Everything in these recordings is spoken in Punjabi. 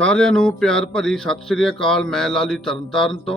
ਸਾਰਿਆਂ ਨੂੰ ਪਿਆਰ ਭਰੀ ਸਤਿ ਸ੍ਰੀ ਅਕਾਲ। ਮੈਂ ਲਾਲੀ ਤਰਨਤਾਰਨ ਤੋਂ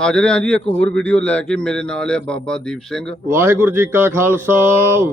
ਹਾਜ਼ਰ ਹਾਂ ਜੀ ਇੱਕ ਹੋਰ ਵੀਡੀਓ ਲੈ ਕੇ। ਮੇਰੇ ਨਾਲ ਹੈ ਬਾਬਾ ਦੀਪ ਸਿੰਘ। ਵਾਹਿਗੁਰੂ ਜੀ ਕਾ ਖਾਲਸਾ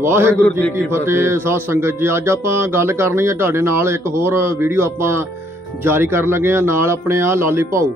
ਵਾਹਿਗੁਰੂ ਜੀ ਕੀ ਫਤਿਹ। ਸਾਧ ਸੰਗਤ ਜੀ ਅੱਜ ਆਪਾਂ ਗੱਲ ਕਰਨੀ ਹੈ ਤੁਹਾਡੇ ਨਾਲ। ਇੱਕ ਹੋਰ ਵੀਡੀਓ ਆਪਾਂ ਜਾਰੀ ਕਰਨ ਲੱਗੇ ਆ ਨਾਲ ਆਪਣੇ ਆ ਲਾਲੀ ਭਾਊ।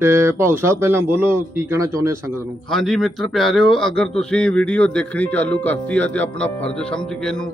ਤੇ ਭਾਊ ਸਾਹਿਬ ਪਹਿਲਾਂ ਬੋਲੋ ਕੀ ਕਹਿਣਾ ਚਾਹੁੰਦੇ ਸੰਗਤ ਨੂੰ? ਹਾਂਜੀ ਮਿੱਤਰ ਪਿਆਰਿਓ ਅਗਰ ਤੁਸੀਂ ਵੀਡੀਓ ਦੇਖਣੀ ਚਾਲੂ ਕਰਤੀ ਹੈ ਤੇ ਆਪਣਾ ਫਰਜ਼ ਸਮਝ ਕੇ ਇਹਨੂੰ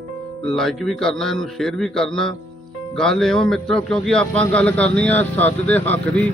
ਲਾਈਕ ਵੀ ਕਰਨਾ ਇਹਨੂੰ ਸ਼ੇਅਰ ਵੀ ਕਰਨਾ ਗੱਲ ਇਹੋ ਮਿੱਤਰੋ ਕਿਉਂਕਿ ਆਪਾਂ ਗੱਲ ਕਰਨੀ ਆ ਸੱਚ ਦੇ ਹੱਕ ਦੀ।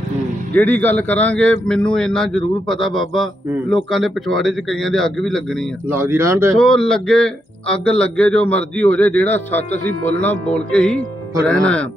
ਜਿਹੜੀ ਗੱਲ ਕਰਾਂਗੇ ਮੈਨੂੰ ਇੰਨਾ ਜ਼ਰੂਰ ਪਤਾ ਬਾਬਾ। ਲੋਕਾਂ ਦੇ ਪਿਛਵਾੜੇ 'ਚ ਕਈਆਂ ਦੇ ਅੱਗ ਵੀ ਲੱਗਣੀ ਆ। ਲੱਗਦੀ ਰਹਿਣ ਦੇ। ਸੋ ਲੱਗੇ ਅੱਗ ਲੱਗੇ ਜੋ ਮਰਜ਼ੀ ਹੋ ਜੇ ਜਿਹੜਾ ਸੱਚ ਅਸੀਂ ਬੋਲਣਾ ਬੋਲ ਕੇ ਹੀ ਰਹਿਣਾ ਆ।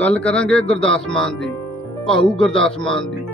ਗੱਲ ਕਰਾਂਗੇ ਗੁਰਦਾਸ ਮਾਨ ਦੀ ਭਾਊ ਗੁਰਦਾਸ ਮਾਨ ਦੀ।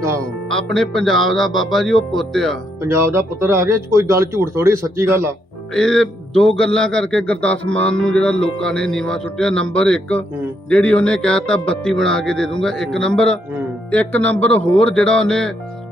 ਆਪਣੇ ਪੰਜਾਬ ਦਾ ਬਾਬਾ ਜੀ ਉਹ ਪੋਤੇ ਆ। ਪੰਜਾਬ ਦਾ ਪੁੱਤਰ ਆ ਗਿਆ ਕੋਈ ਗੱਲ ਝੂਠ ਥੋੜੀ ਸੱਚੀ ਗੱਲ ਆ। ਇਹ ਦੋ ਗੱਲਾਂ ਕਰਕੇ ਗੁਰਦਾਸ ਮਾਨ ਨੂੰ ਜਿਹੜਾ ਲੋਕਾਂ ਨੇ ਨੀਵਾ ਸੁੱਟਿਆ। ਨੰਬਰ 1 ਹੂੰ। ਜਿਹੜੀ ਉਹਨੇ ਕਹਿਤਾ ਬੱਤੀ ਬਣਾ ਕੇ ਦੇ ਦੂੰਗਾ ਇੱਕ ਨੰਬਰ। ਹੂੰ। ਇੱਕ ਨੰਬਰ ਹੋਰ ਜਿਹੜਾ ਉਹਨੇ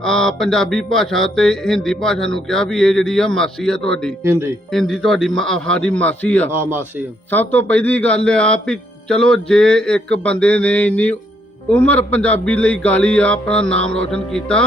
ਆ ਪੰਜਾਬੀ ਭਾਸ਼ਾ ਤੇ ਹਿੰਦੀ ਭਾਸ਼ਾ ਨੂੰ ਕਿਹਾ ਵੀ ਇਹ ਜਿਹੜੀ ਆ ਮਾਸੀ ਆ ਤੁਹਾਡੀ। ਹਿੰਦੀ। ਹਿੰਦੀ ਤੁਹਾਡੀ ਸਾਡੀ ਮਾਸੀ ਆ। ਆ ਮਾਸੀ ਸਭ ਤੋਂ ਪਹਿਲੀ ਗੱਲ ਆ ਵੀ ਚਲੋ ਜੇ ਇੱਕ ਬੰਦੇ ਨੇ ਇੰਨੀ ਉਮਰ ਪੰਜਾਬੀ ਲਈ ਗਾਲੀ ਆ ਆਪਣਾ ਨਾਮ ਰੋਸ਼ਨ ਕੀਤਾ।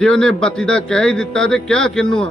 ਜੇ ਉਹਨੇ ਬੱਤੀ ਦਾ ਕਹਿ ਹੀ ਦਿੱਤਾ ਤੇ ਕਿਹਾ ਕਿਹਨੂੰ ਆ?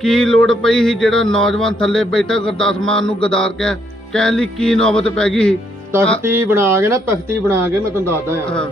ਕੀ ਲੋੜ ਪਈ ਸੀ ਜਿਹੜਾ ਨੌਜਵਾਨ ਥੱਲੇ ਬੈਠਾ ਗੁਰਦਾਸ ਮਾਨ ਨੂੰ ਗਦਾਰ ਕਹਿ ਕਹਿਣ ਲਈ ਕੀ ਨੌਬਤ ਪੈ ਗਈ ਸੀ? ਤਖਤੀ ਬਣਾ ਕੇ ਨਾ ਤਖਤੀ ਬਣਾ ਕੇ ਮੈਂ ਤੁਹਾਨੂੰ ਦੱਸਦਾ ਆ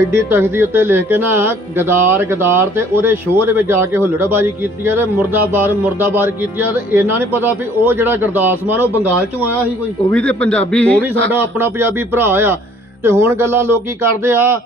ਐਡੀ ਤਖਤੀ ਉੱਤੇ ਲਿਖ ਕੇ ਨਾ ਗਦਾਰ ਗਦਾਰ ਤੇ ਉਹਦੇ ਸ਼ੋਅ ਦੇ ਵਿੱਚ ਜਾ ਕੇ ਹੁੱਲੜਬਾਜੀ ਕੀਤੀ ਆ ਤੇ ਮੁਰਦਾਬਾਦ ਮੁਰਦਾਬਾਦ ਕੀਤੀ ਆ ਤੇ ਇਹਨਾਂ ਨੇ ਪਤਾ ਵੀ ਉਹ ਜਿਹੜਾ ਗੁਰਦਾਸ ਮਾਨ ਉਹ ਬੰਗਾਲ ਚੋਂ ਆਇਆ ਸੀ ਕੋਈ। ਉਹ ਵੀ ਤੇ ਪੰਜਾਬੀ ਸੀ। ਉਹ ਵੀ ਸਾਡਾ ਆਪਣਾ ਪੰਜਾਬੀ ਭਰਾ ਆ। ਤੇ ਹੁਣ ਗੱਲਾਂ ਲੋਕੀ ਕਰਦੇ ਆ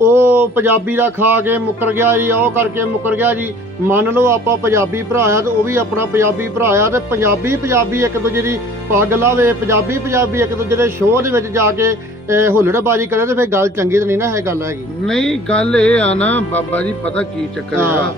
ਉਹ ਪੰਜਾਬੀ ਦਾ ਖਾ ਕੇ ਮੁੱਕਰ ਗਿਆ ਜੀ ਉਹ ਕਰਕੇ ਮੁੱਕਰ ਗਿਆ ਜੀ। ਮੰਨ ਲਓ ਆਪਾਂ ਪੰਜਾਬੀ ਭਰਾ ਆ ਤੇ ਉਹ ਵੀ ਆਪਣਾ ਪੰਜਾਬੀ ਭਰਾ ਆ ਤੇ ਪੰਜਾਬੀ ਪੰਜਾਬੀ ਇੱਕ ਦੂਜੇ ਦੀ ਪੱਗ ਲਾਵੇ ਪੰਜਾਬੀ ਪੰਜਾਬੀ ਇੱਕ ਦੂਜੇ ਦੇ ਸ਼ੋਅ ਦੇ ਵਿੱਚ ਜਾ ਕੇ ਅਹ, ਹੁੱਲੜਬਾਜੀ ਕਰੇ ਤੇ ਫਿਰ ਗੱਲ ਚੰਗੀ ਤਾਂ ਨਹੀਂ ਨਾ ਇਹ ਗੱਲ ਹੈਗੀ। ਨਹੀਂ ਗੱਲ ਇਹ ਆ ਨਾ ਬਾਬਾ ਜੀ ਪਤਾ ਕੀ ਚੱਕਰ ਆ? ਹਾਂ।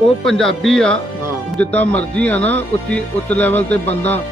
ਉਹ ਪੰਜਾਬੀ ਆ ਹਾਂ। ਜਿੱਦਾਂ ਮਰਜ਼ੀ ਆ ਨਾ ਉੱਚੀ ਉੱਚ ਲੈਵਲ ਤੇ ਬੰਦਾ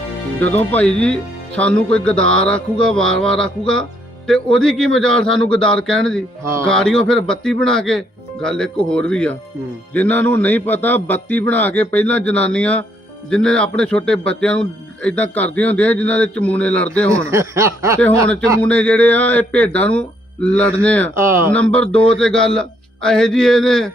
ਜਦੋਂ ਭਾਈ ਜੀ ਸਾਨੂੰ ਕੋਈ ਗਦਾਰ ਆਖੂਗਾ ਵਾਰ-ਵਾਰ ਆਖੂਗਾ ਤੇ ਉਹਦੀ ਕੀ ਮਜਾਲ ਸਾਨੂੰ ਗਦਾਰ ਕਹਿਣ ਦੀ? ਹਾਂ। ਗਾੜੀਆਂ ਫਿਰ ਬੱਤੀ ਬਣਾ ਕੇ ਗੱਲ ਇੱਕ ਹੋਰ ਵੀ ਆ। ਹੂੰ, ਜਿਨ੍ਹਾਂ ਨੂੰ ਨਹੀਂ ਪਤਾ ਬੱਤੀ ਬਣਾ ਕੇ ਪਹਿਲਾਂ ਜਨਾਨੀਆਂ ਜਿਨ੍ਹਾਂ ਆਪਣੇ ਛੋਟੇ ਬੱਚਿਆਂ ਨੂੰ ਇਦਾਂ ਕਰਦੀਆਂ ਹੁੰਦੀਆਂ ਜਿਨ੍ਹਾਂ ਦੇ ਚਮੂਨੇ ਲੜਦੇ ਹੋਣ। ਤੇ ਹੁਣ ਚਮੂਨੇ ਜਿਹੜੇ ਆ ਇਹ ਭੇਡਾਂ ਨੂੰ ਲੜਨੇ ਆ। ਆ ਨੰਬਰ 2 ਤੇ ਗੱਲ ਇਹ ਜੀ ਇਹਨੇ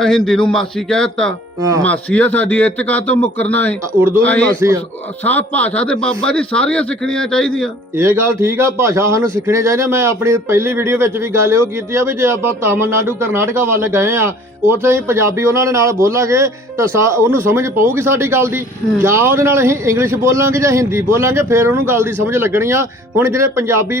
ਇਹ ਹਿੰਦੀ ਨੂੰ ਮਾਸੀ ਕਹਿਤਾ। ਹਾਂ। ਮਾਸੀ ਆ ਸਾਡੀ ਇਹ ਤੋਂ ਮੁੱਕਰਨਾ ਹੈ ਉਰਦੂ ਵੀ ਮਾਸੀ ਆ। ਸਾਹ ਭਾਸ਼ਾ ਤੇ ਬਾਬਾ ਜੀ ਸਾਰੀਆਂ ਸਿੱਖਣੀਆਂ ਚਾਹੀਦੀਆਂ। ਇਹ ਗੱਲ ਠੀਕ ਆ ਭਾਸ਼ਾ ਸਾਨੂੰ ਸਿੱਖਣੀ ਚਾਹੀਦੀ ਆ। ਮੈਂ ਆਪਣੀ ਪਹਿਲੀ ਵੀਡੀਓ ਵਿੱਚ ਵੀ ਗੱਲ ਇਹੋ ਕੀਤੀ ਆ ਵੀ ਜੇ ਆਪਾਂ ਤਾਮਿਲਨਾਡੂ ਕਰਨਾਟਕਾ ਵੱਲ ਗਏ ਆ ਉੱਥੇ ਹੀ ਪੰਜਾਬੀ ਉਹਨਾਂ ਦੇ ਨਾਲ ਬੋਲਾਂਗੇ ਤਾਂ ਸਾ- ਉਹਨੂੰ ਸਮਝ ਪਊਗੀ ਸਾਡੀ ਗੱਲ ਦੀ। ਜਾਂ ਉਹਦੇ ਨਾਲ ਅਸੀਂ ਇੰਗਲਿਸ਼ ਬੋਲਾਂਗੇ ਜਾਂ ਹਿੰਦੀ ਬੋਲਾਂਗੇ ਫਿਰ ਉਹਨੂੰ ਗੱਲ ਦੀ ਸਮਝ ਲੱਗਣੀ ਆ। ਹੁਣ ਜਿਹੜੇ ਪੰਜਾਬੀ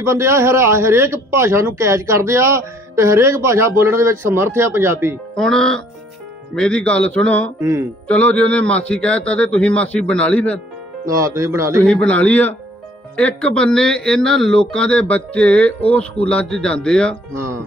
ਬੰਦੇ ਆ ਹਰ ਹਰੇਕ ਭਾਸ਼ਾ ਨੂੰ ਕੈਚ ਕਰਦੇ ਆ ਤੇ ਹਰੇਕ ਭਾਸ਼ਾ ਬੋਲਣ ਦੇ ਵਿੱਚ ਸਮਰਥ ਆ ਪੰਜਾਬੀ। ਹੁਣ ਮੇਰੀ ਗੱਲ ਸੁਣੋ। ਹੂੰ। ਚਲੋ ਜੇ ਉਹਨੇ ਮਾਸੀ ਕਹਿਤਾ ਤੇ ਤੁਸੀਂ ਮਾਸੀ ਬਣਾ ਲਈ ਫਿਰ। ਆ ਤੁਸੀਂ ਬਣਾ ਲਈ। ਤੁਸੀਂ ਬਣਾ ਲਈ ਆ। ਇੱਕ ਬੰਨੇ ਇਹਨਾਂ ਲੋਕਾਂ ਦੇ ਬੱਚੇ ਉਹ ਸਕੂਲਾਂ 'ਚ ਜਾਂਦੇ ਆ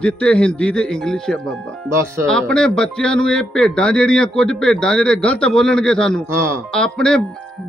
ਜਿੱਥੇ ਹਿੰਦੀ ਤੇ ਇੰਗਲਿਸ਼ ਆ ਬਾਬਾ। ਬਸ। ਆਪਣੇ ਬੱਚਿਆਂ ਨੂੰ ਇਹ ਭੇਡਾਂ ਜਿਹੜੀਆਂ ਕੁਝ ਭੇਡਾਂ ਜਿਹੜੇ ਗਲਤ ਬੋਲਣਗੇ ਸਾਨੂੰ ਹਾਂ। ਆਪਣੇ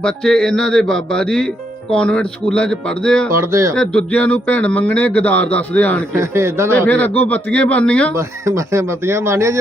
ਬੱਚੇ ਇਹਨਾਂ ਦੇ ਬਾਬਾ ਜੀ ਕਨਵੈਂਟ ਸਕੂਲਾਂ 'ਚ ਪੜ੍ਹਦੇ ਆ ਪੜਦੇ ਆ। ਤੇ ਦੂਜਿਆਂ ਨੂੰ ਭੈਣ ਮੰਗਣੇ ਗਦਾਰ ਦੱਸਦੇ ਆਣ ਕੇ। ਇਦਾਂ ਤੇ ਫਿਰ ਅੱਗੋਂ ਬੱਤੀਆਂ ਬਣਨੀਆਂ। ਮੈਂ ਮਤੀਆਂ ਮਾਨੀਆਂ ਜੀ।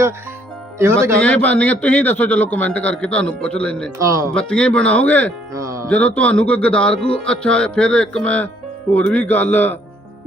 ਇਹੋ ਤਾਂ ਬੱਤੀਆਂ ਹੀ ਗੱਲ ਬਣਨੀਆਂ। ਤੁਸੀਂ ਦੱਸੋ ਚਲੋ ਕਮੈਂਟ ਕਰਕੇ ਤੁਹਾਨੂੰ ਪੁੱਛ ਲੈਨੇ ਬੱਤੀਆਂ ਹੀ ਬਣਾਓਗੇ? ਹਾਂ। ਜਦੋਂ ਤੁਹਾਨੂੰ ਕੋਈ ਗਦਾਰ ਕੋ ਅੱਛਾ ਫਿਰ ਇੱਕ ਮੈਂ ਹੋਰ ਵੀ ਗੱਲ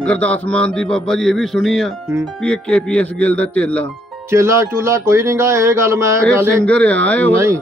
ਗੁਰਦਾਸ ਮਾਨ ਦੀ ਬਾਬਾ ਜੀ ਇਹ ਵੀ ਸੁਣੀ ਆ ਹੂੰ। ਵੀ ਇਹ ਕੇਪੀਐਸ ਗਿੱਲ ਦਾ ਚੇਲਾ। ਚੇਲਾ ਚੂਲਾ ਕੋਈ ਨਹੀਂਗਾ ਇਹ ਗੱਲ ਮੈਂ ਇਹ ਗੱਲ ਸਿੰਗਰ ਆ ਇਹ ਉਹ- ਨਹੀਂ।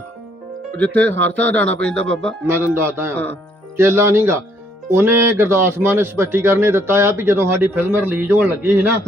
ਜਿੱਥੇ ਹਰ ਥਾਂ ਜਾਣਾ ਪੈਂਦਾ ਬਾਬਾ। ਮੈਂ ਤੁਹਾਨੂੰ ਦੱਸਦਾ ਆ। ਹਾਂ। ਚੇਲਾ ਨਹੀਂਗਾ ਉਹਨੇ ਗੁਰਦਾਸ ਮਾਨ ਨੇ ਸਪਸ਼ਟੀਕਰਨ ਦਿੱਤਾ ਆ ਵੀ ਜਦੋਂ ਸਾਡੀ ਫਿਲਮ ਰਿਲੀਜ਼ ਹੋਣ ਲੱਗੀ ਸੀ ਨਾ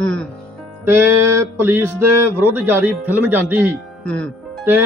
ਤੇ ਪੁਲਿਸ ਦੇ ਵਿਰੁੱਧ ਜਾਰੀ ਫਿਲਮ ਜਾਂਦੀ ਸੀ। ਤੇ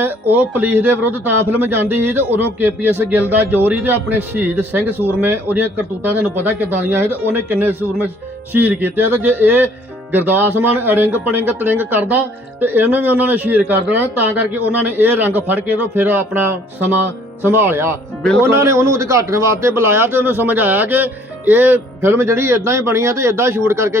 ਉਹ ਪੁਲਿਸ ਦੇ ਵਿਰੁੱਧ ਤਾਂ ਫਿਲਮ ਜਾਂਦੀ ਸੀ ਤੇ ਉਦੋਂ ਕੇਪੀਐਸ ਗਿੱਲ ਦਾ ਜੋਰੀ ਤੇ ਆਪਣੇ ਸ਼ਹੀਦ ਸਿੰਘ ਸੂਰਮੇ ਉਹਦੀਆਂ ਕਰਤੂਤਾਂ ਤੁਹਾਨੂੰ ਪਤਾ ਕਿਦਾਂ ਦੀਆਂ ਸੀ ਤੇ ਉਹਨੇ ਕਿੰਨੇ ਸੂਰਮੇ ਸ਼ਹੀਦ ਕੀਤੇ ਆ ਤੇ ਜੇ ਇਹ ਗੁਰਦਾਸ ਮਾਨ ਅੜਿੰਗ ਪੜਿੰਗ ਤੜਿੰਗ ਕਰਦਾ ਤੇ ਇਹਨੂੰ ਵੀ ਉਹਨਾਂ ਨੇ ਸ਼ਹੀਦ ਕਰ ਦੇਣਾ ਤਾਂ ਕਰਕੇ ਉਹਨਾਂ ਨੇ ਇਹ ਰੰਗ ਫੜ ਕੇ ਤੇ ਫਿਰ ਆਪਣਾ ਸਮਾਂ ਸੰਭਾਲਿਆ। ਉਹਨਾਂ ਨੇ ਉਹਨੂੰ ਉਦਘਾਟਨ ਵਾਸਤੇ ਬੁਲਾਇਆ ਤੇ ਉਹਨੂੰ ਸਮਝ ਆਇਆ ਕਿ ਇਹ ਫਿਲਮ ਜਿਹੜੀ ਇਦਾਂ ਹੀ ਬਣੀ ਆ ਤੇ ਇਦਾਂ ਸ਼ੂਟ ਕਰਕੇ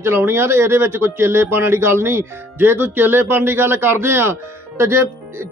ਚਲਾਉਣੀ ਆ ਤੇ ਇਹਦੇ ਵਿੱਚ ਕੋਈ ਚੇਲੇਪਣ ਵਾਲੀ ਗੱਲ ਨਹੀਂ। ਜੇ ਤੂੰ ਚੇਲੇਪਣ ਦੀ ਗੱਲ ਕਰਦੇ ਆ ਤੇ ਜੇ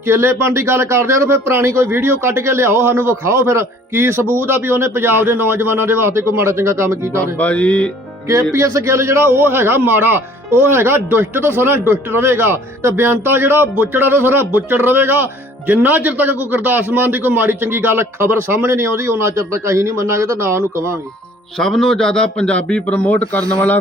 ਚੇਲੇਪਣ ਦੀ ਗੱਲ ਕਰਦੇ ਆ ਤਾਂ ਫਿਰ ਪੁਰਾਣੀ ਕੋਈ ਵੀਡੀਓ ਕੱਢ ਕੇ ਲਿਆਓ ਸਾਨੂੰ ਵਿਖਾਓ ਫਿਰ ਕੀ ਸਬੂਤ ਆ ਵੀ ਉਹਨੇ ਪੰਜਾਬ ਦੇ ਨੌਜਵਾਨਾਂ ਦੇ ਵਾਸਤੇ ਕੋਈ ਮਾੜਾ ਚੰਗਾ ਕੰਮ ਕੀਤਾ ਬਾਬਾ ਜੀ ਕੇਪੀਐਸ ਗਿੱਲ ਜਿਹੜਾ ਉਹ ਹੈਗਾ ਮਾੜਾ। ਉਹ ਹੈਗਾ ਦੁਸ਼ਟ ਤੋਂ ਸਦਾ ਦੁਸ਼ਟ ਰਹੇਗਾ। ਤੇ ਬੇਅੰਤਾ ਜਿਹੜਾ ਬੁੱਚੜਾ ਤੋਂ ਸਦਾ ਬੁੱਚੜ ਰਹੇਗਾ। ਜਿੰਨਾ ਚਿਰ ਤੱਕ ਕੋਈ ਗੁਰਦਾਸ ਮਾਨ ਦੀ ਕੋਈ ਮਾੜੀ ਚੰਗੀ ਗੱਲ ਖਬਰ ਸਾਹਮਣੇ ਨਹੀਂ ਆਉਂਦੀ ਉਹਨਾਂ ਚਿਰ ਤੱਕ ਅਸੀਂ ਨਹੀਂ ਮੰਨਾਂਗੇ ਤੇ ਨਾ ਉਹਨੂੰ ਕਵਾਂਗੇ। ਸਭ ਨੂੰ ਜ਼ਿਆਦਾ ਪੰਜਾਬੀ ਪ੍ਰਮੋਟ ਕਰਨ ਵਾਲਾ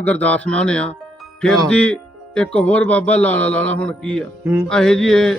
ਗੁਰਦਾਸ ਮਾਨ ਆ। ਫਿਰ। ਜੀ ਇੱਕ ਹੋਰ ਬਾਬਾ ਲਾਲਾ ਲਾਲਾ ਹੁਣ ਕੀ ਆ? ਇਹ ਜੀ ਇਹ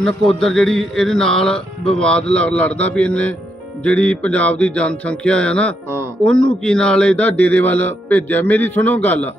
ਨਕੋਦਰ ਜਿਹੜੀ ਇਹਦੇ ਨਾਲ ਵਿਵਾਦ ਲੜ- ਲੜਦਾ ਵੀ ਇਹਨੇ ਜਿਹੜੀ ਪੰਜਾਬ ਦੀ ਜਨਸੰਖਿਆ ਆ ਨਾ ਉਹਨੂੰ ਕੀ ਨਾਲ ਇਹਦਾ ਡੇਰੇ ਵੱਲ ਭੇਜਿਆ? ਮੇਰੀ ਸੁਣੋ ਗੱਲ।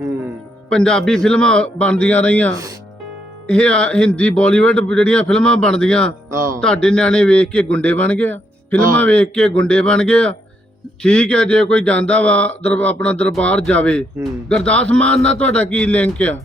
ਪੰਜਾਬੀ ਫਿਲਮਾਂ ਬਣਦੀਆਂ ਰਹੀਆਂ। ਇਹ ਹਿੰਦੀ ਬਾਲੀਵੁੱਡ ਜਿਹੜੀਆਂ ਫਿਲਮਾਂ ਬਣਦੀਆਂ ਤੁਹਾਡੇ ਨਿਆਣੇ ਵੇਖ ਕੇ ਗੁੰਡੇ ਬਣ ਗਏ ਫਿਲਮਾਂ। ਵੇਖ ਕੇ ਗੁੰਡੇ ਬਣ ਗਏ ਆ। ਠੀਕ ਹੈ ਜੇ ਕੋਈ ਜਾਂਦਾ ਵਾ ਆਪਣਾ ਦਰਬਾਰ ਜਾਵੇ। ਗੁਰਦਾਸ ਮਾਨ ਨਾਲ ਤੁਹਾਡਾ ਕੀ ਲਿੰਕ ਆ?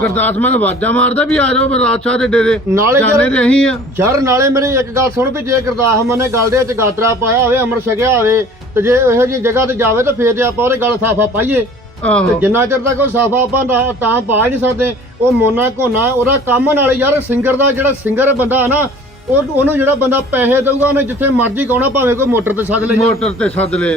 ਗੁਰਦਾਸ ਮਾਨ ਆਵਾਜ਼ਾਂ ਮਾਰਦਾ ਵੀ ਆ ਜਾਓ ਬਰਾਤ ਸ਼ਾਹ ਦੇ ਡੇਰੇ ਨਾਲੇ ਜਾਣੇ ਤੇ ਅਸੀਂ ਆ। ਯਾਰ ਨਾਲੇ ਮੇਰੀ ਇੱਕ ਗੱਲ ਸੁਣ ਵੀ ਜੇ ਗੁਰਦਾਸ ਮਾਨ ਨੇ ਗੱਲ ਦੇ ਵਿੱਚ ਗਾਤਰਾ ਪਾਇਆ ਹੋਵੇ ਅਮਰ ਛਕਿਆ ਹੋਵੇ ਤੇ ਜੇ ਇਹੋ ਜਿਹੀ ਜਗ੍ਹਾ ਤੇ ਜਾਵੇ ਤਾਂ ਫੇਰ ਤੇ ਆਪਾਂ ਉਹਦੇ ਗੱਲ ਸਾਫਾ ਪਾਈਏ। ਤੇ ਜਿੰਨਾ ਚਿਰ ਤੱਕ ਉਹ ਸਾਫਾ ਆਪਾਂ ਨਾ- ਤਾਂ ਪਾ ਹੀ ਨਹੀਂ ਸਕਦੇ ਉਹ ਮੋਨਾ ਘੋਨਾ ਉਹਦਾ ਕੰਮ ਨਾਲੇ ਯਾਰ ਸਿੰਗਰ ਦਾ ਜਿਹੜਾ ਸਿੰਗਰ ਬੰਦਾ ਹੈ ਨਾ ਉਹ ਉਹਨੂੰ ਜਿਹੜਾ ਬੰਦਾ ਪੈਸੇ ਦੇਊਗਾ ਉਹਨੇ ਜਿੱਥੇ ਮਰਜ਼ੀ ਗਾਉਣਾ ਭਾਵੇਂ ਕੋਈ ਮੋਟਰ ਤੇ ਸੱਦ ਲੈ ਮੋਟਰ ਤੇ ਸੱਦ ਲੈ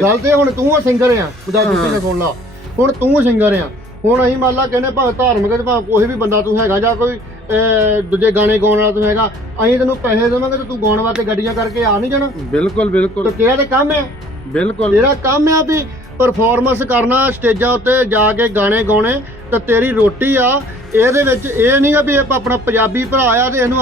ਗੱਲ ਤੇ ਹੁਣ ਤੂੰ ਆ ਸਿੰਗਰ ਆ ਖੁਦਾ ਕਿਸੇ ਨੇ ਸੁਣ ਲਾ। ਹੁਣ ਤੂੰ ਸਿੰਗਰ ਆ। ਹੁਣ ਅਸੀਂ ਮੰਨ ਲਾ ਕਹਿੰਦੇ ਭਾਵੇਂ ਧਾਰਮਿਕ ਤੇ ਭਾਵੇਂ ਕੋਈ ਵੀ ਬੰਦਾ ਤੂੰ ਹੈਗਾ ਜਾਂ ਕੋਈ ਅਹ, ਦੂਜੇ ਗਾਣੇ ਗਾਉਣ ਵਾਲਾ ਤੂੰ ਹੈਗਾ ਅਸੀਂ ਤੈਨੂੰ ਪੈਸੇ ਦੇਵਾਂਗੇ ਤੇ ਤੂੰ ਗਾਉਣ ਵਾਸਤੇ ਗੱਡੀਆਂ ਕਰਕੇ ਆ ਨਹੀਂ ਜਾਣਾ। ਬਿਲਕੁਲ ਤੇ ਬਿਲਕੁਲ ਤੇਰਾ ਤੇ ਕੰਮ ਹੈ ਬਿਲਕੁਲ। ਤੇਰਾ ਕੰਮ ਆ ਵੀ ਪਰਫਾਰਮੈਂਸ ਕਰਨਾ ਸਟੇਜਾਂ ਉੱਤੇ ਜਾ ਕੇ ਗਾਣੇ ਗਾਉਣੇ ਤੇ ਤੇਰੀ ਰੋਟੀ ਆ। ਇਹਦੇ ਵਿੱਚ ਇਹ ਨਹੀਂਗਾ ਵੀ ਆਪਾਂ ਆਪਣਾ ਪੰਜਾਬੀ ਭਰਾ ਆ ਤੇ ਇਹਨੂੰ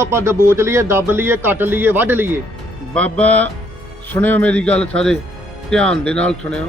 ਆਪਾਂ ਦਬੋਚ ਲਈਏ ਦੱਬ ਲਈਏ ਕੱਟ ਲਈਏ ਵੱਢ ਲਈਏ। ਬਾਬਾ ਸੁਣਿਓ ਮੇਰੀ ਗੱਲ ਸਾਰੇ ਧਿਆਨ ਦੇ ਨਾਲ ਸੁਣਿਓ।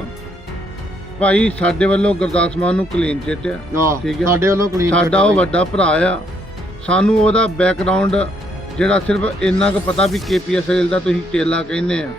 ਭਾਈ ਸਾਡੇ ਵੱਲੋਂ ਗੁਰਦਾਸ ਮਾਨ ਨੂੰ ਕਲੀਨ ਚਿੱਟ ਆ ਠੀਕ ਹੈ। ਸਾਡੇ ਵੱਲੋਂ ਕਲੀਨ ਸਾਡਾ ਉਹ ਵੱਡਾ ਭਰਾ ਆ। ਸਾਨੂੰ ਉਹਦਾ ਬੈਕਗ੍ਰਾਉਂਡ ਜਿਹੜਾ ਸਿਰਫ ਇੰਨਾ ਕੁ ਪਤਾ ਵੀ ਕੇਪੀਐਸਐਲ ਦਾ ਤੁਸੀਂ ਚੇਲਾ ਕਹਿੰਦੇ ਆ।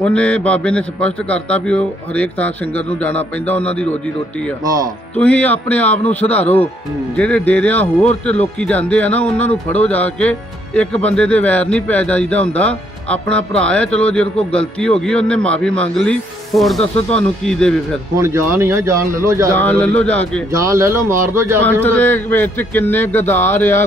ਉਹਨੇ ਬਾਬੇ ਨੇ ਸਪਸ਼ਟ ਕਰਤਾ ਵੀ ਉਹ ਹਰੇਕ ਥਾਂ ਸਿੰਗਰ ਨੂੰ ਜਾਣਾ ਪੈਂਦਾ ਉਹਨਾਂ ਦੀ ਰੋਜੀ ਰੋਟੀ ਆ। ਹਾਂ। ਤੁਸੀਂ ਆਪਣੇ ਆਪ ਨੂੰ ਸੁਧਾਰੋ। ਜਿਹੜੇ ਡੇਰਿਆਂ ਹੋਰ ਤੇ ਲੋਕੀ ਜਾਂਦੇ ਆ ਨਾ ਉਹਨਾਂ ਨੂੰ ਫੜੋ ਜਾ ਕੇ ਇੱਕ ਬੰਦੇ ਦੇ ਵੈਰ ਨਹੀਂ ਪੈ ਜਾਈਦਾ ਹੁੰਦਾ। ਆਪਣਾ ਭਰਾ ਆ ਚਲੋ ਜੇ ਕੋਈ ਗਲਤੀ ਹੋ ਗਈ ਉਹਨੇ ਮਾਫੀ ਮੰਗ ਲਈ। ਹੋਰ ਦੱਸੋ ਤੁਹਾਨੂੰ ਕੀ ਦੇਵੇ ਫਿਰ? ਹੁਣ ਜਾਨ ਹੀ ਆ ਜਾਨ ਲੈ ਲਓ ਜਾ ਕੇ। ਜਾਨ ਲੈ ਲਓ ਜਾ ਕੇ। ਜਾਨ ਲੈ ਲਓ ਮਾਰ ਦੋ ਜਾ ਕੇ ਪੰਥ। ਦੇ ਵਿੱਚ ਕਿੰਨੇ ਗਦਾਰ ਆ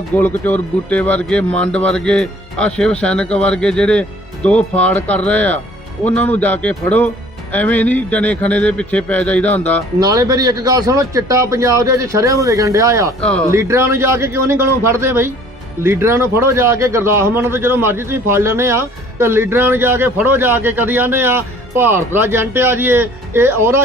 ਗੋਲਕਚੋਰ ਬੂਟੇ ਵਰਗੇ ਮੰਡ ਵਰਗੇ ਆ ਸ਼ਿਵ ਸੈਨਿਕ ਵਰਗੇ ਜਿਹੜੇ ਦੋ ਫਾੜ ਕਰ ਰਹੇ ਆ। ਉਹਨਾਂ ਨੂੰ ਜਾ ਕੇ ਫੜੋ। ਐਵੇਂ ਨਹੀਂ ਜਣੇ ਖਣੇ ਦੇ ਪਿੱਛੇ ਪੈ ਜਾਈਦਾ ਹੁੰਦਾ। ਨਾਲੇ ਮੇਰੀ ਇੱਕ ਗੱਲ ਸੁਣੋ ਚਿੱਟਾ ਪੰਜਾਬ ਦੇ ਵਿੱਚ ਸ਼ਰਿਆਂ ਨੂੰ ਵਿਗਣ ਡਿਆ ਆ। ਲੀਡਰਾਂ ਨੂੰ ਜਾ ਕੇ ਕਿਉਂ ਨਹੀਂ ਗਲੋਂ ਫੜਦੇ ਬਈ? ਲੀਡਰਾਂ ਨੂੰ ਫੜੋ ਜਾ ਕੇ ਗੁਰਦਾਸ ਮਾਨ ਨੂੰ ਤਾਂ ਜਦੋਂ ਮਰਜ਼ੀ ਤੁਸੀਂ ਫੜ ਲੈਣੇ ਆ ਤੇ ਲੀਡਰਾਂ ਨੂੰ ਜਾ ਕੇ ਫੜੋ ਜਾ ਕੇ ਕਦੀ ਆਨੇ ਆ ਭਾਰਤ ਦਾ ਏਜੰਟ ਆ ਜੀ ਇਹ ਇਹ ਔਰਾ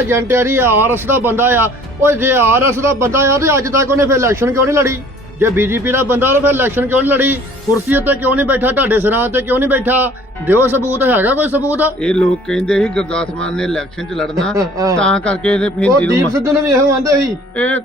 ਏਜੰਟ ਆ ਜੀ ਆਰਐਸ ਦਾ ਬੰਦਾ ਆ। ਓਏ ਜੇ ਆਰਐਸ ਦਾ ਬੰਦਾ ਆ ਤੇ ਅੱਜ ਤੱਕ ਉਹਨੇ ਫਿਰ ਇਲੈਕਸ਼ਨ ਕਿਉਂ ਨਹੀਂ ਲੜੀ? ਜੇ ਬੀਜੇਪੀ ਦਾ ਬੰਦਾ ਤਾਂ ਫਿਰ ਇਲੈਕਸ਼ਨ ਕਿਉਂ ਨਹੀਂ ਲੜੀ? ਕੁਰਸੀ ਉੱਤੇ ਕਿਉਂ ਨਹੀਂ ਬੈਠਾ? ਤੁਹਾਡੇ ਸਿਰਾਂ ਤੇ ਕਿਉਂ ਨਹੀਂ ਬੈਠਾ? ਦਿਓ ਸਬੂਤ ਹੈਗਾ ਕੋਈ ਸਬੂਤ? ਇਹ ਲੋਕ ਕਹਿੰਦੇ ਸੀ ਗੁਰਦਾਸ ਮਾਨ ਨੇ ਇਲੈਕਸ਼ਨ 'ਚ ਲੜਨਾ। ਤਾਂ ਕਰਕੇ ਇਹਨੇ ਉਹ ਹਿੰਦੀ ਦੀਪ ਨੂੰ ਸਿੱਧੂ ਨੇ ਵੀ ਇਹੋ ਆਂਦੇ ਸੀ। ਇਹ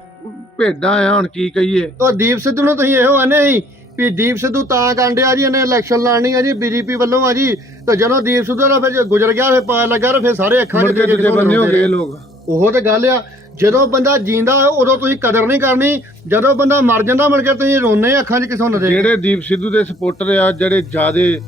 ਭੇਡਾਂ ਆ ਹੁਣ ਕੀ ਕਹੀਏ। ਉਹ ਦੀਪ ਸਿੱਧੂ ਨੂੰ ਤੁਸੀਂ ਇਹੋ ਆਨੇ ਸੀ ਵੀ ਦੀਪ ਸਿੱਧੂ ਤਾਂ ਕਾਂਡਿਆ ਜੀ ਇਹਨੇ ਇਲੈਕਸ਼ਨ ਲੜਨੀ ਆ ਜੀ ਬੀਜੇਪੀ ਵੱਲੋਂ ਆ ਜੀ। ਤੇ ਜਦੋਂ ਦੀਪ ਸਿੱਧੂ ਦਾ ਫਿਰ ਗੁਜ਼ਰ ਗਿਆ ਫਿਰ ਪਤਾ ਲੱਗਾ ਤੇ ਫਿਰ ਸਾਰੇ ਅੱਖਾਂ ਮੁੜ 'ਚ ਕੇ ਕਿਤੇ ਦੂਜੇ ਬੰਨੇ ਹੋ ਗਏ ਲੋਕ। ਉਹ ਤੇ ਗੱਲ ਆ ਜਦੋਂ ਬੰਦਾ ਜਿੰਦਾ ਉਦੋਂ ਤੁਸੀਂ ਕਦਰ ਨਹੀਂ ਕਰਨੀ ਜਦੋਂ ਬੰਦਾ ਮਰ ਜਾਂਦਾ ਮੁੜ ਕੇ ਤੁਸੀਂ ਰੋਨੇ ਅੱਖਾਂ 'ਚ ਕਿਸੋਂ ਨਦੇ ਜਿਹੜੇ ਦੀਪ ਸਿੱਧੂ ਦੇ ਸਪੋਰਟਰ ਆ ਜਿਹੜੇ ਜਿਆਦੇ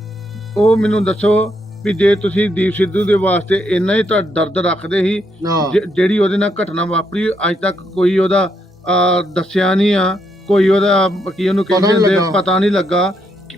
ਉਹ ਮੈਨੂੰ ਦੱਸੋ ਵੀ ਜੇ ਤੁਸੀਂ ਦੀਪ ਸਿੱਧੂ ਦੇ ਵਾਸਤੇ ਇੰਨਾ ਹੀ ਤਾਂ ਦਰਦ ਰੱਖਦੇ ਸੀ ਜਿਹੜੀ ਉਹਦੇ ਨਾਲ ਘਟਨਾ ਵਾਪਰੀ ਅੱਜ ਤੱਕ ਕੋਈ ਉਹਦਾ ਦੱਸਿਆ ਨਹੀਂ ਆ ਕੋਈ ਉਹਦਾ ਕੀ ਉਹਨੂੰ ਕਹਿੰਦੇ। ਪਤਾ ਨਹੀਂ ਲੱਗਾ।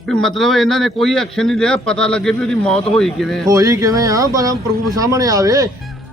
ਵੀ ਮਤਲਬ ਇਹਨਾਂ ਨੇ ਕੋਈ ਐਕਸ਼ਨ ਨਹੀਂ ਲਿਆ ਪਤਾ ਲੱਗੇ ਵੀ ਉਹਦੀ ਮੌਤ ਹੋਈ ਕਿਵੇਂ ਹੋਈ ਕਿਵੇਂ ਆ ਬੜਾ ਪ੍ਰੂਫ ਸਾਹਮਣੇ ਆਵੇ।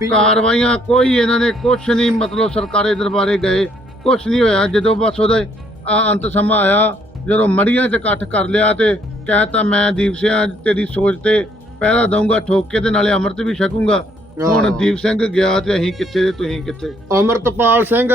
ਕਾਰਵਾਈਆਂ ਕੋਈ ਇਹਨਾਂ ਨੇ ਕੁਛ ਨਹੀਂ ਮਤਲਬ ਸਰਕਾਰੀ ਦਰਬਾਰੇ ਗਏ ਕੁਛ ਨਹੀਂ ਹੋਇਆ। ਜਦੋਂ ਬਸ ਉਹਦਾ ਆ ਅੰਤ ਸਮਾਂ ਆਇਆ ਜਦੋਂ ਮੜੀਆਂ 'ਚ ਇਕੱਠ ਕਰ ਲਿਆ ਤੇ ਕਹਿਤਾ ਮੈਂ ਦੀਪ ਸਿੰਘ ਤੇਰੀ ਸੋਚ ਤੇ ਪਹਿਰਾ ਦਊਂਗਾ ਠੋਕ ਕੇ ਤੇ ਨਾਲੇ ਅੰਮ੍ਰਿਤ ਵੀ ਛਕੂੰਗਾ। ਹੁਣ। ਦੀਪ ਸਿੰਘ ਗਿਆ ਤੇ ਅਸੀਂ ਕਿੱਥੇ ਤੇ ਤੁਸੀਂ ਕਿੱਥੇ? ਅਮਰਤਪਾਲ ਸਿੰਘ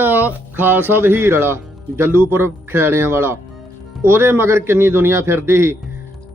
ਖਾਲਸਾ ਵਹੀਰ ਵਾਲਾ ਜੱਲੂਪੁਰ ਖੈੜਿਆਂ ਵਾਲਾ। ਉਹਦੇ ਮਗਰ ਕਿੰਨੀ ਦੁਨੀਆ ਫਿਰਦੀ ਸੀ।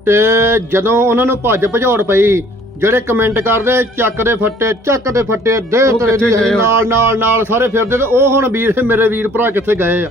ਤੇ ਜਦੋਂ ਉਹਨਾਂ ਨੂੰ ਭੱਜ ਭਜੌੜ ਪਈ ਜਿਹੜੇ ਕਮੈਂਟ ਕਰਦੇ ਚੱਕ ਦੇ ਫੱਟੇ ਚੱਕ ਦੇ ਫੱਟੇ ਦੇ ਉਹ ਤੇਰੇ ਕਿੱਥੇ ਗਏ? ਨਾਲ ਨਾਲ ਨਾਲ ਸਾਰੇ ਫਿਰਦੇ ਤੇ ਉਹ ਹੁਣ ਵੀਰ ਮੇਰੇ ਵੀਰ ਭਰਾ ਕਿੱਥੇ ਗਏ ਆ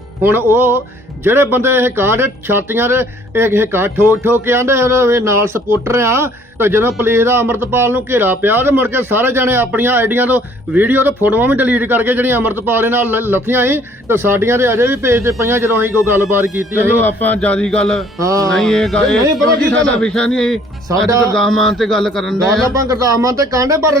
ਹੁਣ ਉਹ ਜਿਹੜੇ ਬੰਦੇ ਇਹ ਕਾਂਡ ਛਾਤੀਆਂ ਦੇ ਇਹ ਇਹ ਕਾ ਠੋਕ ਠੋਕ ਕੇ ਆਂਦੇ ਉਹਦੇ ਨਾਲ ਸਪੋਰਟਰ ਆ ਤੇ ਜਦੋਂ ਪੁਲਿਸ ਦਾ ਅਮਰਤਪਾਲ ਨੂੰ ਘੇਰਾ ਪਿਆ ਤੇ ਮੁੜ ਕੇ ਸਾਰੇ ਜਣੇ ਆਪਣੀਆਂ ਆਈਡੀਆਂ ਤੋਂ ਵੀਡੀਓ ਤੇ ਫੋਟੋਆਂ ਵੀ ਡਿਲੀਟ ਕਰਕੇ ਜਿਹੜੀਆਂ ਅਮਰਤਪਾਲ ਦੇ ਨਾਲ ਲੱਥੀਆਂ ਸੀ ਤੇ ਸਾਡੀਆਂ ਤੇ ਅਜੇ ਵੀ ਪੇਜ ਤੇ ਪਈਆਂ ਜਦੋਂ ਅਸੀਂ ਕੋਈ ਗੱਲਬਾਤ ਕੀਤੀ ਚਲੋ। ਆਪਾਂ ਜਿਆਦੀ ਗੱਲ। ਨਹੀਂ ਇਹ ਗੱਲ ਨਹੀਂ, ਪਤਾ ਕੀ ਸਾਡਾ? ਵਿਸ਼ਾ ਨਹੀਂ ਸਾਡਾ ਗੁਰਦਾਸ ਮਾਨ ਤੇ ਗੱਲ ਕਰਨ ਦੇ ਗੱਲ ਆਪਾਂ ਗੁਰਦਾਸਮਾਨ ਤੇ ਕਾਂਡੇ ਪਰ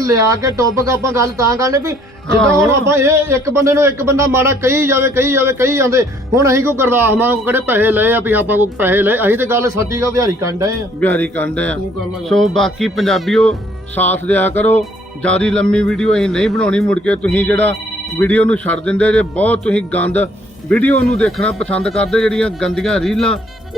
ਲਿਆ ਕੇ ਟੌਪਿਕ ਆਪਾਂ ਗੱਲ ਤਾਂ ਕਾਂਡੇ ਵੀ ਜਿੱਦਾਂ ਹੁਣ। ਆਪਾਂ ਇਹ ਇੱਕ ਬੰਦੇ ਨੂੰ ਇੱਕ ਬੰਦਾ ਮਾੜਾ ਕਹੀ ਜਾਵੇ ਕਹੀ ਜਾਵੇ ਕਹੀ ਜਾਂਦੇ ਹੁਣ ਅਸੀਂ ਕੋਈ ਗੁਰਦਾਸਮਾਨ ਕੋ ਕਿਹੜੇ ਪੈਸੇ ਲਏ ਆ ਵੀ ਆਪਾਂ ਕੋ ਪੈਸੇ ਲਏ ਅਸੀਂ ਤੇ ਗੱਲ ਸੱਚੀ ਕਾ ਵਿਹਾਰੀ ਕਾਂਡੇ ਆ। ਬਿਹਾਰੀ ਕੰਡ ਆ। ਤੂੰ ਕਰ ਲਾ ਸੋ ਬਾਕੀ ਪੰਜਾਬੀਓ ਸਾਥ ਦਿਆ ਕਰੋ। ਜਿਆਦੀ ਲੰਮੀ ਵੀਡੀਓ ਅਸੀਂ ਨਹੀਂ ਬਣਾਉਣੀ ਮੁੜ ਕੇ ਤੁਸੀਂ ਜਿਹੜਾ ਵੀਡੀਓ ਨੂੰ ਛੱਡ ਦਿੰਦੇ ਜੇ ਬਹੁਤ ਤੁਸੀਂ ਗੰਦ ਵੀਡੀਓ ਨੂੰ ਦੇਖਣਾ ਪਸੰਦ ਕਰਦੇ ਜਿਹੜੀਆਂ ਗੰਦੀਆਂ ਰੀਲਾਂ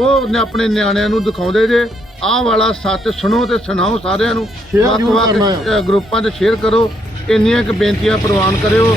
ਉਹ ਨੇ ਆਪਣੇ ਨਿਆਣਿਆਂ ਨੂੰ ਦਿਖਾਉਂਦੇ ਜੇ। ਆਹ ਵਾਲਾ ਸੱਚ ਸੁਣੋ ਤੇ ਸੁਣਾਓ ਸਾਰਿਆਂ ਨੂੰ। ਵੱਖ-ਵੱਖ, ਗਰੁੱਪਾਂ 'ਚ ਸ਼ੇਅਰ ਕਰੋ। ਇੰਨੀਆਂ ਕੁ ਬੇਨਤੀਆਂ ਪ੍ਰਵਾਨ ਕਰਿਓ।